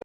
น้อ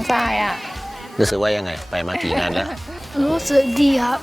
งทรายอะ รู้สึกว่ายังไง ไปมากี่งานแล้ว รู้สึกดีครับ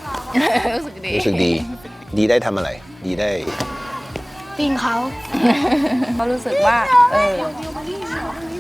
รู้สึกดีรู้สึกดี ดีได้ทำอะไร ดีได้ ปิ้งเขา ก็รู้สึกว่า เออ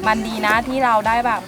มันดีนะที่เราได้แบบ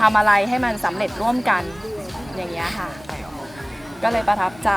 ทำอะไรให้มันสำเร็จร่วมกันอย่างเงี้ยค่ะ ก็เลยประทับใจ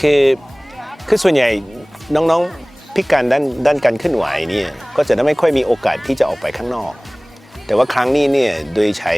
คือคือส่วนใหญ่น้องๆพิการด้านด้านการเคลื่อนไหวเนี่ยก็จะไม่ค่อยมีโอกาสที่จะออกไปข้างนอก แต่ว่าครั้งนี้เนี่ยโดยใช้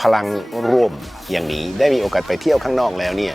พลังร่วมอย่างนี้ได้มีโอกาสไปเที่ยวข้างนอกแล้วเนี่ย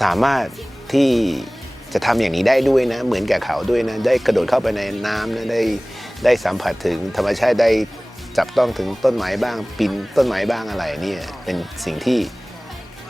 สามารถที่ จะทำอย่างนี้ได้ด้วยนะ เหมือนกับเขาด้วยนะ ได้กระโดดเข้าไปในน้ำนะได้ได้สัมผัสถึงธรรมชาติได้จับต้องถึงต้นไม้บ้างปีนต้นไม้บ้างอะไรเนี่ยเป็นสิ่งที่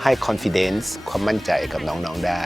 ให้ confidence ความมั่นใจกับน้องๆได้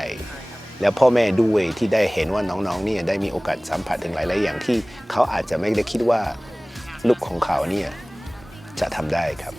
แล้วพ่อแม่ด้วยที่ได้เห็นว่าน้องๆเนี่ยได้มีโอกาสสัมผัสถึงหลายๆอย่างที่เขาอาจจะไม่ได้คิดว่าลูกของเขาเนี่ยจะทำได้ครับ